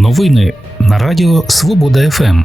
Новини на Радіо Свобода Ем. ФМ.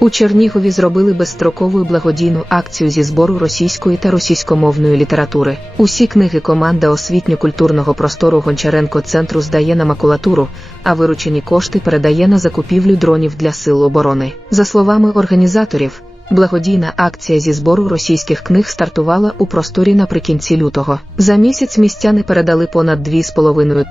У Чернігові зробили безстрокову благодійну акцію зі збору російської та російськомовної літератури. Усі книги команда освітньо-культурного простору Гончаренко центру здає на макулатуру, а виручені кошти передає на закупівлю дронів для сил оборони. За словами організаторів, благодійна акція зі збору російських книг стартувала у просторі наприкінці лютого. За місяць містяни передали понад 2,5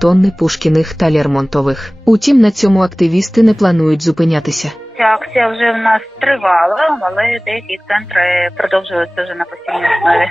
тонни пушкіних та лермонтових. Утім, на цьому активісти не планують зупинятися. Ця акція вже в нас тривала, але деякі центри продовжуються вже на постійній основі.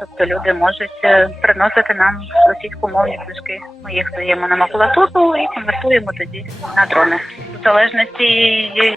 Тобто люди можуть е, приносити нам російськомовні книжки. Ми їх даємо на макулатуру і конвертуємо тоді на дрони. В залежності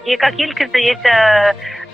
яка кількість здається,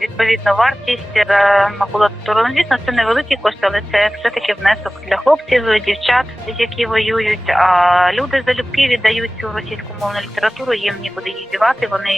відповідно вартість за макулатуру. Ну, звісно, це невеликі кошти, але це все-таки внесок для хлопців, дівчат, які воюють. А люди залюбки віддають цю російськомовну літературу, їм нікуди її дівати. Вони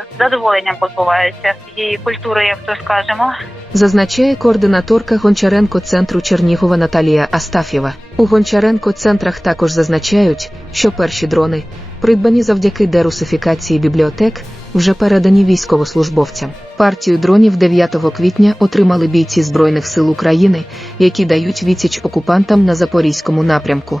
з задоволенням позбуваються цієї культури, як то скажемо. Зазначає координаторка Гончаренко центру Чернігова Наталія Астафєва. У Гончаренко центрах також зазначають, що перші дрони, придбані завдяки дерусифікації бібліотек, вже передані військовослужбовцям. Партію дронів 9 квітня отримали бійці Збройних сил України, які дають відсіч окупантам на запорізькому напрямку.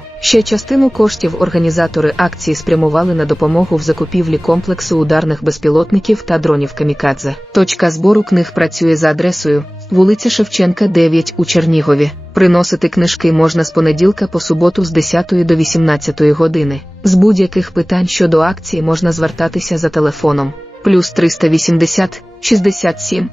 Ще частину коштів організатори акції спрямували на допомогу в закупівлі комплексу ударних безпілотників та дронів Камікадзе. Точка збору книг працює за адресою вулиця Шевченка, 9 у Чернігові. Приносити книжки можна з понеділка по суботу з 10 до 18 години. З будь-яких питань щодо акції можна звертатися за телефоном. Плюс 380 67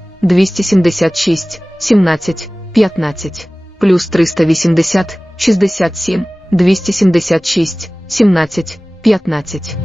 276 17 15 плюс 380 67 276 17 15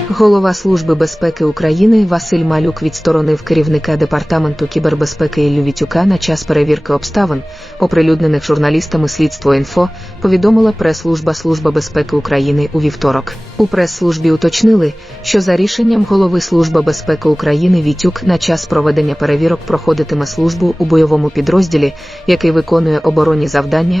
Голова Служби безпеки України Василь Малюк відсторонив керівника департаменту кібербезпеки Іллю Вітюка на час перевірки обставин, оприлюднених журналістами слідство інфо, повідомила прес-служба Служба безпеки України у вівторок. У прес-службі уточнили, що за рішенням голови Служби безпеки України Вітюк на час проведення перевірок проходитиме службу у бойовому підрозділі, який виконує оборонні завдання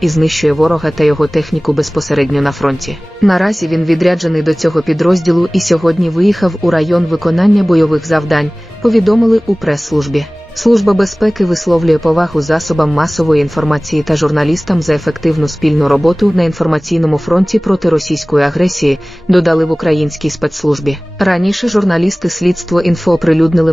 і знищує ворога та його техніку безпосередньо на фронті. Наразі він відряджений до цього підрозділу і сьогодні виїхав у район виконання бойових завдань, повідомили у прес-службі. Служба безпеки висловлює повагу засобам масової інформації та журналістам за ефективну спільну роботу на інформаційному фронті проти російської агресії, додали в українській спецслужбі. Раніше журналісти слідство інфо оприлюднили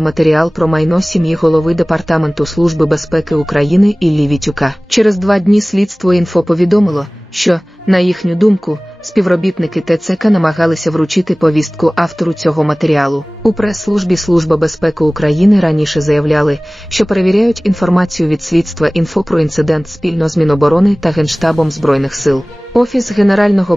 матеріал про майно сім'ї голови департаменту Служби безпеки України Іллі Вітюка. Через два дні слідство інфо повідомило, що, на їхню думку, співробітники ТЦК намагалися вручити повістку автору цього матеріалу. У прес-службі Служба безпеки України раніше заявляли, що перевіряють інформацію від слідства інфо про інцидент спільно з Міноборони та Генштабом Збройних сил. Офіс генерального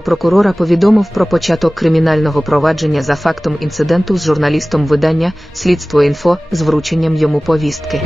прокурора повідомив про початок кримінального провадження за фактом інциденту з журналістом видання Слідство інфо з врученням йому повістки.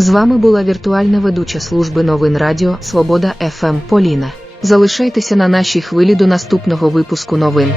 З вами була віртуальна ведуча служби новин Радіо Свобода ФМ Поліна. Залишайтеся на нашій хвилі до наступного випуску новин.